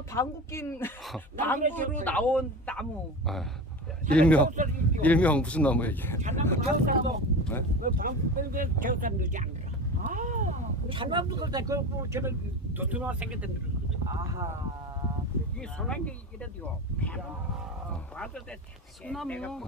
저 방구 낀 방구로 나온 나무. 아, 일명 일명 무슨 나무 얘기? 네? 그. 아, 산남도 그때 그 저는 도트마 생겼던 거. 아하. 이 소나기 이래도요. 소나무.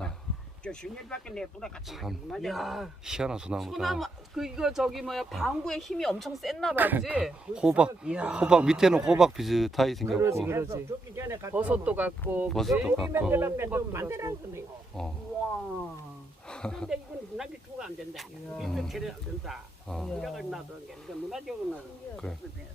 아, 저 신년밖에 내보다 같이 참. 야. 희한한 소나무다. 소나무 그 이거 저기 뭐야 방구의 힘이 엄청 셌나 봐지. 호박 이야. 호박 밑에는 호박 비슷하게 그러지, 생겼고 그러지. 갔다 버섯도 같고. 버섯도? 같고. 만들어. 어. 와. 근데 이건 안 된다. 안 된다. 어. 게 문화적으로 그래. 게.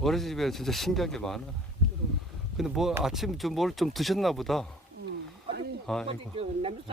어르신 집에 진짜 신기한 게 많아. 근데 뭐 아침 좀 뭘 좀 드셨나 보다. 음. 아니, 아이고.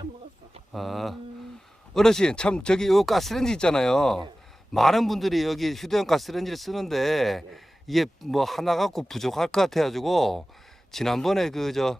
먹었어. 아. 음. 어르신 참 저기 요 가스레인지 있잖아요. 많은 분들이 여기 휴대용 가스레인지를 쓰는데 이게 뭐 하나 갖고 부족할 것 같아가지고 지난번에 그 저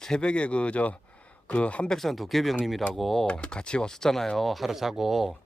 새벽에 그 저 그 한백산 도깨비형님이라고 같이 왔었잖아요. 하루 자고.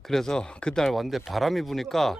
그래서 그날 왔는데 바람이 부니까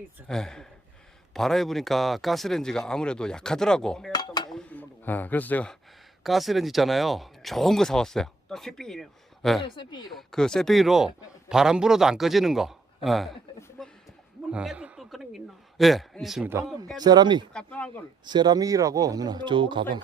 있어. 예. 바람이 부니까 가스레인지가 아무래도 약하더라고. 모르고. 아, 그래서 제가 가스레인지 있잖아요. 좋은 거 사왔어요. 또 CP 예. 세피로. 그 세피로 바람 불어도 안 꺼지는 거. 예. 문 아. 깨도 또 그런 게 있나? 예, 있습니다. 방금 깨도 세라믹. 걸. 세라믹이라고 누나 저 가방.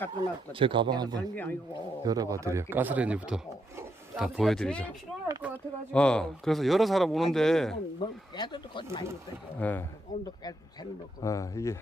제 가방 내가 한번 열어봐 드려요. 또 가스레인지부터 일단 보여드리죠. 제일 필요할 것 같아가지고. 어, 그래서 여러 사람 오는데 뭐. 예, 깨도 새는 먹고. 아, 이게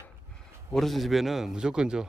어르신 집에는 무조건 저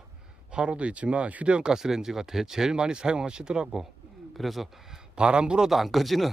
화로도 있지만 휴대용 가스레인지가 대- 제일 많이 사용하시더라고. 그래서 바람 불어도 안 꺼지는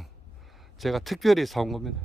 제가 특별히 사온 겁니다.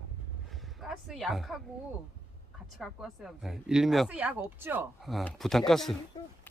가스 약하고 같이 갖고 왔어요. 아버지. 예, 일명 가스 약 없죠? 아, 부탄가스,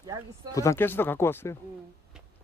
약 있어요? 부탄가스도 갖고 왔어요. 응.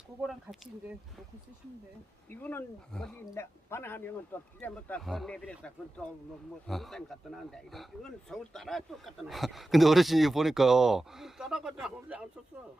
그거랑 같이 이제 놓고 쓰시면 돼. 이거는 어디 내 반항하면은 또 아. 그 내비에서 그또뭐 아. 인생 갖다 놨는데 이건 이건 서울 따라 또 갖다 놨. 근데 어르신이 보니까요. 따라가도 안 썼어.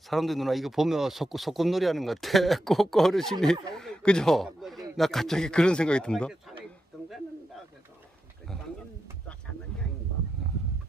사람들 누나 이거 보면 소꿉, 소꿉놀이 하는 것 같아. 꼭 어르신이. 그죠? 나 갑자기 그런 생각이 든다. 그.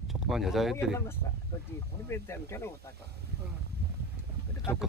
조그만 여자애들이. 조금.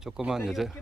조그만 여자. 여기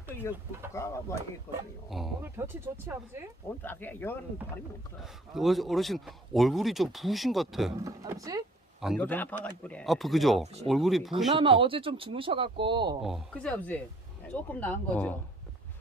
뭐 있거든요. 어. 오늘 볕이 좋지 아버지? 오늘 딱에 바람이 없어. 어르신- 어르신 얼굴이 좀 부으신 것 같아. 아버지? 안 그래? 아파가지고 그래. 아프 그죠? 얼굴이 부으신 그나마 것. 어제 좀 주무셔갖고 어. 그지 아버지? 조금 나은 거죠? 어.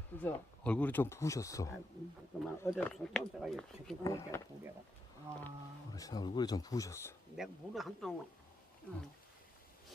그죠? 얼굴이 좀 부으셨어. 그만 어제 손톱새가 이렇게 보니까 고개가 아, 어르신 얼굴이 좀 부으셨어. 내가 물을 한 동안 응.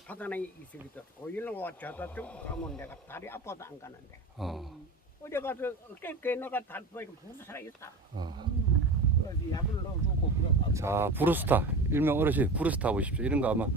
바다에 있으기도 고일로 와 저다 중국 가면 내가 다리 아파도 안 가는데 어. 음. 어제 가서 어깨 깨너가 다리 보니까 무슨 사람이 있다. 어. 그래서 약을 넣어주고 그래. 자 브루스타 일명 어르신 브루스타 보십시오. 이런 거 아마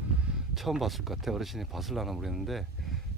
처음 봤을 것 같아. 어르신이 봤을라나 모르겠는데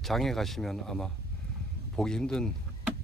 장에 가시면 아마 보기 힘든.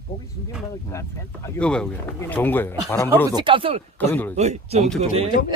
고기 신경 먹으니까 이거 봐요, 이게 좋은 거예요. 바람 불어도 깜짝 놀. 깜짝 놀랐어. 어이, 좋은 엄청 좋은. 거죠.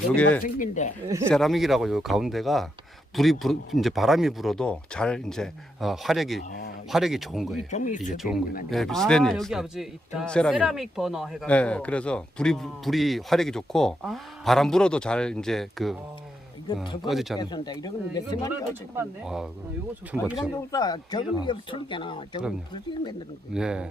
좀 생긴데 세라믹이라고 요 가운데가 불이 불 이제 바람이 불어도 잘 이제 어, 화력이 화력이 좋은 거예요. 좀 이게 좋은 거예요. 예, 아 스테인리스. 여기 아버지 있다. 세라믹. 세라믹, 버너 해갖고. 예, 그래서 불이 아. 불이 화력이 좋고 아. 바람 불어도 잘 이제 그 어. 이거 어, 털고 꺼지지 않는. 뺏은다. 이런 네, 이거 노래도 원 처음 봤네. 아, 어, 그 요거 좀 처음 봐. 봤죠. 이런 거. 저금 아. 옆 틀잖아. 저금 그럼요. 불신 만드는 거. 예,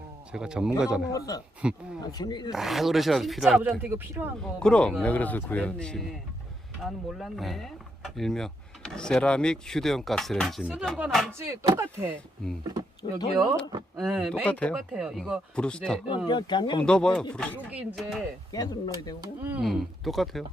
어. 제가 전문가잖아요. 어, 신이 딱 어르신한테 진짜 필요할 때 아버지한테 이거 필요한 거. 그럼, 우리가 네, 그래서 잘했네. 구해왔지. 나는 몰랐네. 네. 일명 세라믹 휴대용 가스레인지입니다. 쓰는 건 아버지 똑같아. 음, 여기요. 네, 똑같아요. 메인 똑같아요. 음, 이거 브루스타. 이제, 어, 한번 넣어봐요. 브루스. 여기 이제 계속 넣어야 되고. 음, 음, 똑같아요.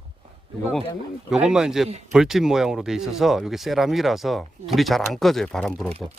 그냥 요것만 이제 벌집 모양으로 돼 있어서 이게 세라믹이라서 불이 잘 안 꺼져요. 바람 불어도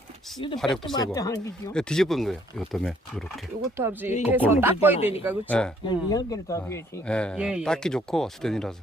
화력도 세고. 이거 뒤집은 거예요. 이것 때문에 이렇게. 요것도 아버지 이- 이렇게 해서 거꾸로. 닦아야 되니까 그렇죠? 예, 음. 연결 다 되지. 예, 예, 예. 닦기 좋고 스텐이라서.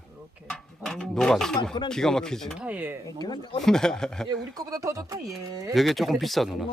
녹아 안 쓰고 그런 기가 막히지. 좋다 얘. 그건 얘 우리 거보다 더 좋다 얘. 여기 조금 비싸 누나.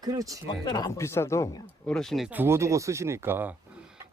그렇지. 예. 조금 비싸도 어르신이 두고두고 쓰시니까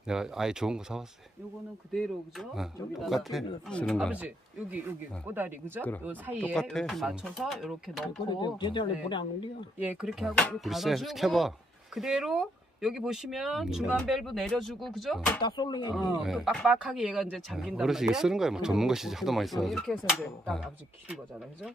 내가 아예 좋은 거 사왔어요. 요거는 그대로 그죠? 어, 여기다가 똑같아 응, 쓰는 거. 아버지 여기 여기 어. 꼬다리 그죠? 그럼. 요 사이에 똑같아, 이렇게 쓰는 맞춰서 이렇게 넣고 올려. 예 그렇게 하고 이렇게 우리 켜봐. 그대로 여기 보시면 음, 중간 밸브 내려주고 그죠? 어. 딱 쏠링해. 어, 네. 또 빡빡하게 얘가 이제 잠긴단 어르신 말이야. 이게 쓰는 거야. 뭐 전문가 시지 하도 많이 어, 써가지고 이렇게 해서 이제 딱 어. 아버지 키는 거잖아, 그죠?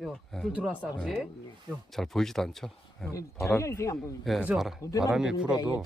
어. 요, 네. 불 들어왔어, 아버지. 네. 잘 보이지도 않죠. 예, 이 바람, 안 보이죠. 예, 그죠? 바람, 바람이 불어도.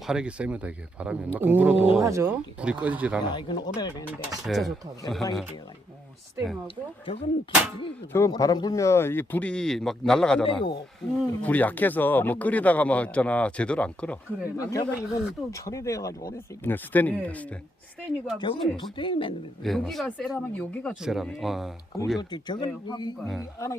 화력이 셉니다 이게 바람이 음. 오, 불어도 하죠. 불이 꺼지질 않아. 아, 이건 오래됐는데 진짜 예. 좋다. 아버지. 대박이 되어가지고. 어, 스테임하고 저건 불이 저건 바람 불면 이 불이 막 날아가잖아. 음. 불이 약해서 뭐 끓이다가 막 있잖아 제대로 안 끓어. 그래. 이건 처리되어가지고 오래 쓰. 그냥 스텐입니다 스텐. 스테인이고 저건 아버지. 불때문에 예, 여기가 세라믹 여기가 좋네. 세라믹. 어, 그게 그게 저건 네, 화구가. 이- 이 안에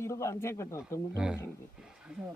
이러고 안 생겨도 너무 네. 생겼지.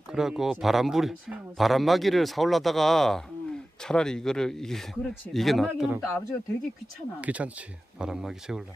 그래갖고 바람불이- 바람막이를 사올라다가 응. 차라리 이거를 이게 그렇지. 이게 낫더라고. 또 아버지가 되게 귀찮아. 귀찮지 바람막이 세울라.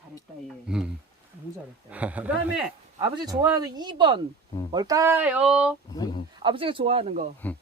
잘했다 얘. 음. 너무 잘했다. 그다음에 아버지 좋아하는 2번 음. 뭘까요? 음. 아버지가 좋아하는 거 음.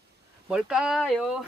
뭘까요?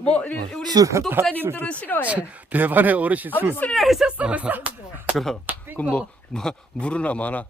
뭐 우리, 우리 술. 구독자님들은 싫어해. 대반의 어르신 술. 아버지 술이라 하셨어 벌써. 그럼. 그럼 뭐, 뭐 물으나 마나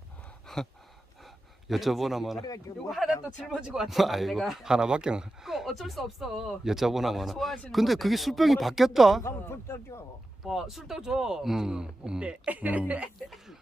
여쭤보나 마나. 요거 하나 또 짊어지고 왔잖아 아이고 내가. 하나밖에 안- 그거 어쩔 수 없어. 여쭤보나 마나. 좋아하시는 근데 건데 그게 뭐. 술병이 바뀌었다. 술 떠줘. 뭐 술도 줘. 음, 없대. 음,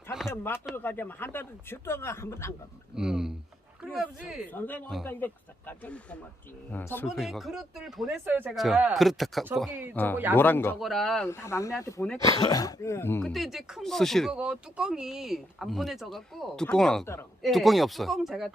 한때 맞들 가자면 한 달도 죽다가 한 번도 안 가. 음. 그리고 아버지 선생님 오니까 이렇게 가져니까 맞지. 어, 저번에 술병이 바- 그릇들 보냈어요 제가. 저 그렇다 갖고 저기 어, 저거 노란 거. 저거랑 다 막내한테 보냈거든요. 예. 음. 그때 이제 큰 거 수실. 그거 뚜껑이 안 음. 보내져갖고 뚜껑 안- 예, 뚜껑이 없어요. 뚜껑 제가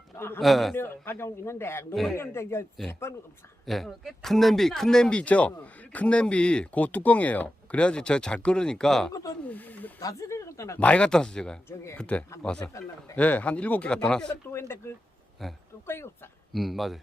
예. 가져온 있는데 노는데 이제 예. 없어. 예. 어, 꽤큰 냄비 딱큰 냄비 있죠. 어. 이렇게 큰 냄비 그 뚜껑이에요. 그래야지 저 잘 끓으니까. 많이 갖다 놨어 제가. 저기 그때 한 와서. 예, 한 일곱 개 갖다 놨어. 그 예. 뚜껑이 없어. 음, 맞아요.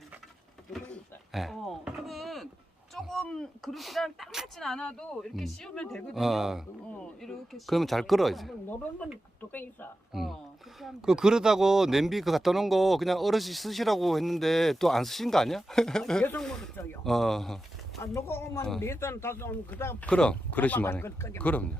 뚜껑이 없어. 예. 어, 그는 조금 그릇이랑 딱 맞진 않아도 이렇게 음. 씌우면 되거든요. 어. 어, 이렇게 그러면 잘 끓어 이제. 노란 건 있어. 어, 그렇게 하면 그 돼요. 그러다고 냄비 그 갖다 놓은 거 그냥 어르신 쓰시라고 했는데 또 안 쓰신 거 아니야? 아, 계속 먹었어요. 어, 아, 누가 어. 오면 네잔 다섯 오면 그다음 그럼 그러시면 그 그럼요.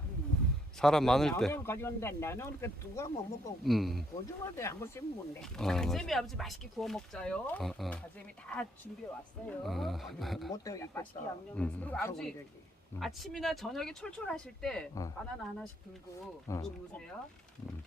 사람 많을 때. 나는 가져온데 나는 그 누가 못 먹고 음, 고주마대 한 번씩 먹네. 어, 맞아. 가재미 아버지 맛있게 구워 먹자요. 어, 어, 가재미 다 준비해 왔어요. 어. 못되어 맛있게. 양념해서 음. 그리고 아버지 음. 아침이나 저녁에 촐촐하실 때 어. 바나나 하나씩 들고 어. 주무세요. 음.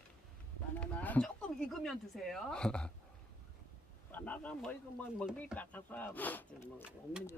바나나 조금 익으면 드세요. 바나나 뭐 이거 뭐 먹기 같아서 뭐 없는 게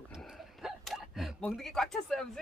먹는 게꽉 찼어요, 아버지.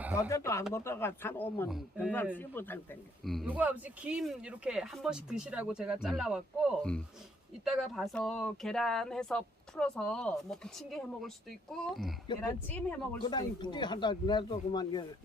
과자도 안 먹다가 산 오면 등산 네. 씹어 상태. 음, 요거 아버지 김 이렇게 한 번씩 드시라고 제가 잘라왔고 음, 이따가 봐서 계란 해서 풀어서 뭐 부침개 해 먹을 수도 있고 음. 계란찜 해 먹을 수도 그다음 있고 부디 한달 지나서 그만 이제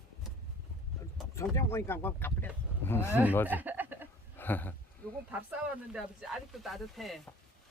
선생 보니까 막 갚으랬어. 음, 맞아. 요거 밥 싸왔는데 아버지 아직도 따뜻해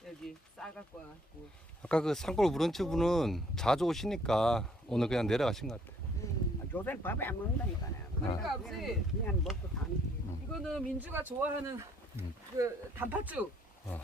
여기 싸갖고 와갖고 아까 그 산골 브런치 분은 자주 오시니까 오늘 그냥 내려가신 것 같아. 음. 아, 요새 밥에 안 먹는다니까. 그러니까 아버지. 그냥 먹고 사는 게. 이거는 민주가 좋아하는 음. 그 단팥죽 어.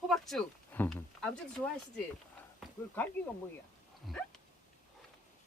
호박죽 아버지도 좋아하시지 그 갈기가 뭐야?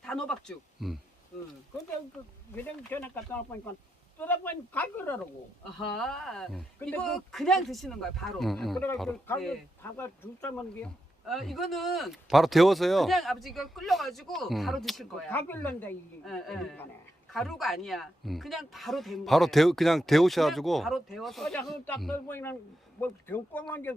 단호박죽 음. 응. 근데 그 예전 전에 갔다 와보니까 떠다보니 갈거라고. 아하 음. 이거 그, 냥 드시는 거야 바로 음, 음, 그래가 바로. 그 갈거 네. 다가 줄자면 게 어, 이거는 바로 데워서요. 그냥 아버지가 끓여가지고 음. 바로 드실 거야 가길런데 이게. 예, 예. 그러니까네. 가루가 아니야 음. 그냥 바로 데운 바로 거예요. 데우 그냥 데우셔가지고 그냥 바로 데워서 어제 그딱 음. 떠보이는 뭐 병꼬만 게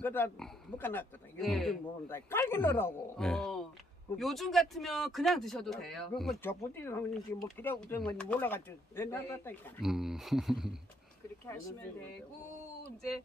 그다 묶어놨거든. 이거 네. 모른다. 갈길러라고. 네. 어. 요즘 같으면 그냥 드셔도 돼요. 그거 저부지 하는지 뭐 그래 우선 몰라가지고 내놨다니까. 음, 그렇게 하시면 되고 이제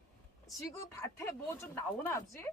지금 밭에 뭐 좀 나오나 아버지?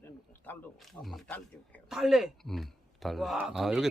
그 딸도 엄마 딸 줄게요. 달래. 음, 달래. 와, 아 근데 여기 이게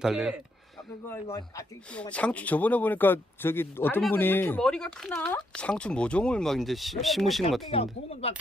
아직 키워가지고 상추 저번에 보니까 저기 어떤 달래가 분이 머리가 크나? 상추 모종을 막 이제 시, 심으시는 것 같은데. 구는 막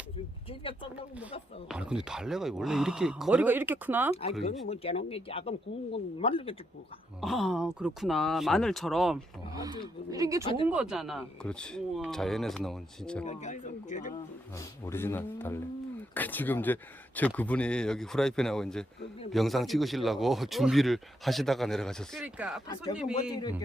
진짜 썰라고 먹었어. 아니 근데 달래가 원래 이렇게 커요? 머리가 이렇게 크나? 아니. 그건 뭐 재는 게지. 아까 구운 건 말르겠지 구가. 아 그렇구나 마늘처럼 어, 이런 게 좋은 거잖아 그렇지. 우와. 자연에서 나온 진짜 우와. 어, 오리지널 음. 달래. 그 지금 이제 저 그분이 여기 후라이팬하고 이제 뭐 영상 찍으시려고 준비를 하시다가 내려가셨어. 그러니까 아빠 아, 손님이 음. 좀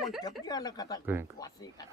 뭐, 접은 네. 한번 그러니까. 왔으니까.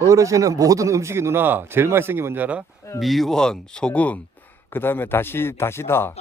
어르신은 모든 음식이 누나 제일 맛있는 게 뭔지 알아? 어. 미원, 소금, 그 다음에 다시 다시다.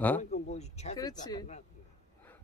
어? 그렇지.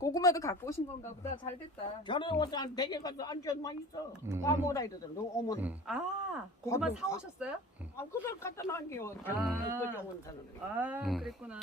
고구마도 갖고 오신 건가 보다. 잘 됐다. 저는 와서 한 대게 가서 앉아만 있어. 음. 까먹어야 되거든. 너 오면 음. 아, 고구마 가도- 사 오셨어요? 아 그걸 갖다 놓은 게요. 아. 그저 온. 아, 음. 그랬구나.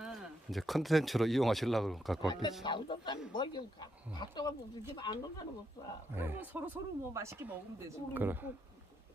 이제 컨텐츠로 이용하시려고 갖고 근데 왔겠지. 가우도산 뭐 이거 갓도가 무슨 집안 놓은 사람 없어. 네. 그러면 서로 서로 뭐 맛있게 먹으면 되지. 우리 그래. 그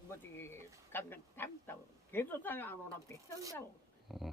뭐지 가면 담다고. 개도산에 안 오나 백선다고.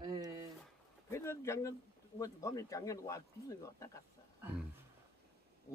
예. 그래서 작년 뭐 보면 작년 와 비서가 왔다 갔어. 음.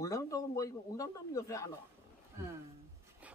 울릉도 뭐 이거 울릉도 요새 안 와. 음.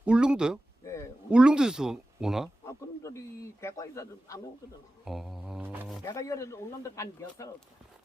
울릉도요? 예. 울릉도에서 오나? 아 그놈들이 대과에서는 안 오거든. 어. 내가 열에도 울릉도 간 여섯.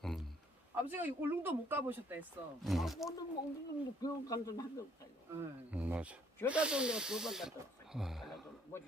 음. 아버지가 울릉도 못 가보셨다 했어. 음. 아 오늘 뭐 울릉도 교육 감독 한게 없어요. 예. 음, 맞아. 저다도 내가 두번 갔다 왔어요. 아. 뭐지.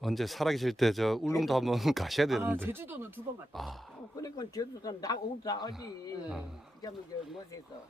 언제 살아계실 때 저 울릉도 한번 가셔야 아, 되는데. 제주도는 두 번 갔다. 아. 어, 그러니까 저도 나 온다 하지. 음. 이제는 저 뭐에서.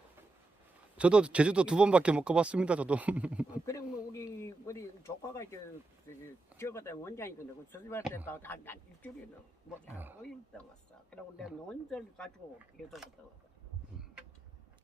저도 제주도 두 번밖에 못 가봤습니다. 저도. 어, 그리고 뭐 우리 우리 조카가 저 저기 저거다 원장이거든. 그 서울할 때다한 일주일에 뭐 어일 때 왔어. 그리고 내가 논절 가지고 계속 갔다 왔어.